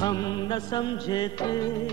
हम न समझे थे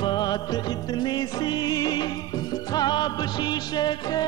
बात इतनी सी खाब शीशे के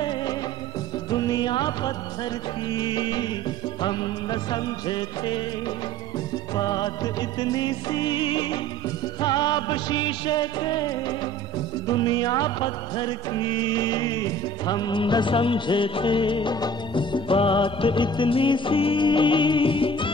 दुनिया पत्थर की हम न समझे थे बात इतनी सी खाब शीशे के दुनिया पत्थर की हम न समझे थे बात इतनी सी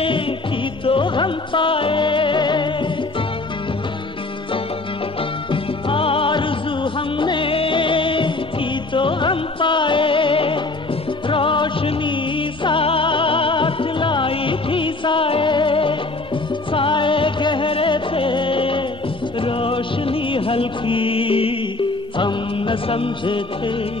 थे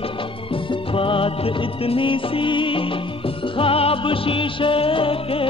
बात इतनी सी, खाब शीशे के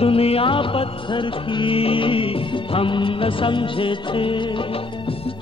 दुनिया पत्थर की हम न समझे थे।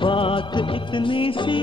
बात इतनी सी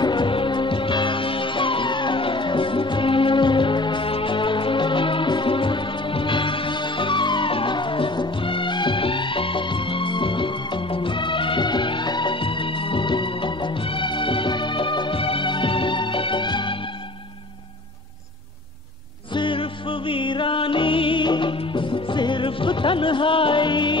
सिर्फ़ तन्हाई।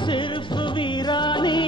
सिर्फ़ वीरानी,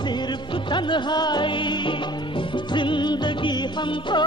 सिर्फ़ तन्हाई। ज़िंदगी हमको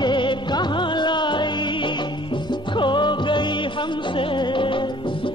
ये कहाँ लाई? खो गई हमसे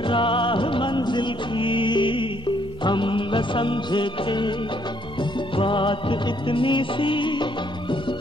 राह मंजिल की। हम न समझे थे बात इतनी सी।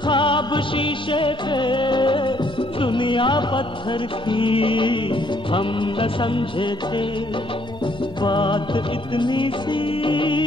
खाब शीशे पे दुनिया पत्थर की हम न समझे थे बात इतनी सी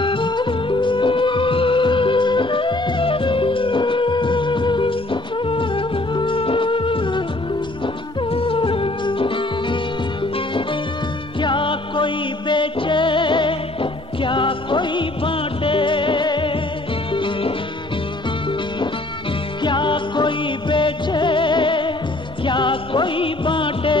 कोई बांटे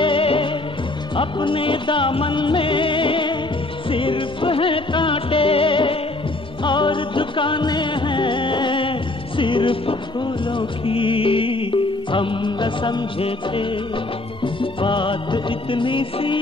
अपने दामन में सिर्फ़ है कांटे और दुकानें हैं सिर्फ़ फूलों की। हम न समझे थे बात इतनी सी,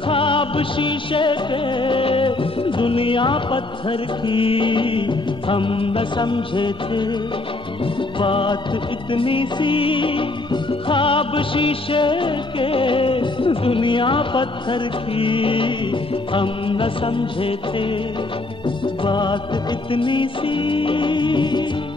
खाब शीशे के दुनिया पत्थर की। हम न समझे थे बात इतनी सी खाब शीशे के दुनिया पत्थर की, हम न समझे थे बात इतनी सी।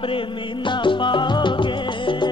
प्रेमी ना पाओगे।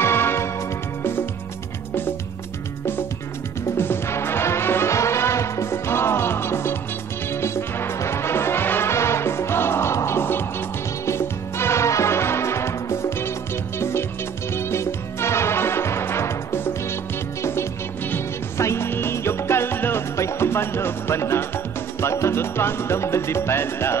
Sotto lo sguardo me di bella,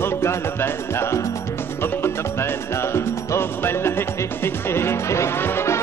oh cara bella, oh bella, oh bella, oh bella, eh, eh, eh, eh.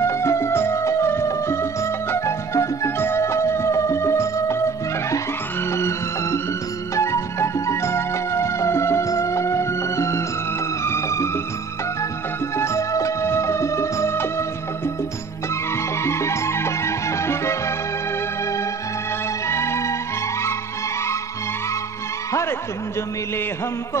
अरे तुम जो मिले हमको,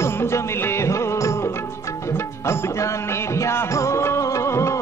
तुम जो मिले हो। अब जाने क्या हो,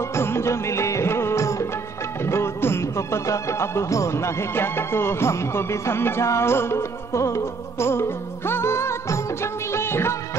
तुम जो मिले हो। वो तुमको पता अब होना है क्या तो हमको भी समझाओ। ओ ओ। हो, तुम जो मिले हमको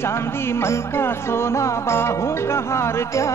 चांदी मन का सोना बाहों का हार क्या?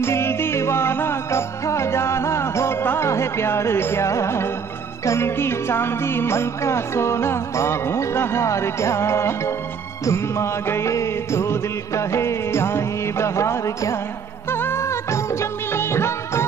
दिल दीवाना कब था जाना होता है प्यार क्या? तन की चांदी मन का सोना बाहों का हार क्या? तुम आ गए तो दिल कहे, आई बहार क्या? हो, तुम जो मिले हमको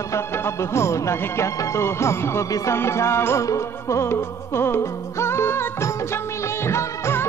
पता अब होना है क्या? तो हमको भी समझाओ, ओ ओ। हो, तुम जो मिले हमको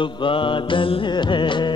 जो बादल है।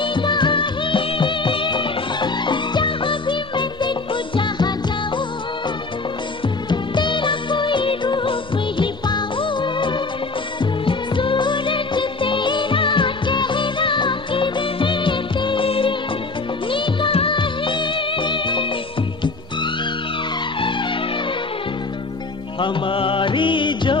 हमारी जो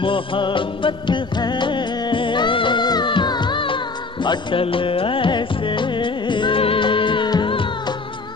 मोहब्बत है। अटल ऐसे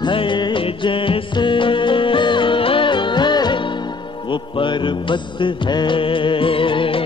है जैसे वो पर्वत है।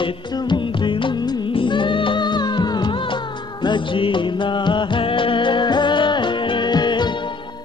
तुम बिन न जीना है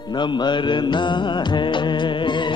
न मरना है।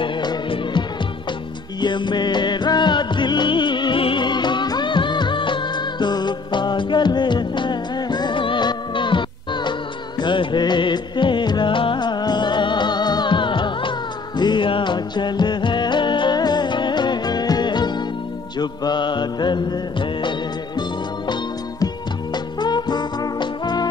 But.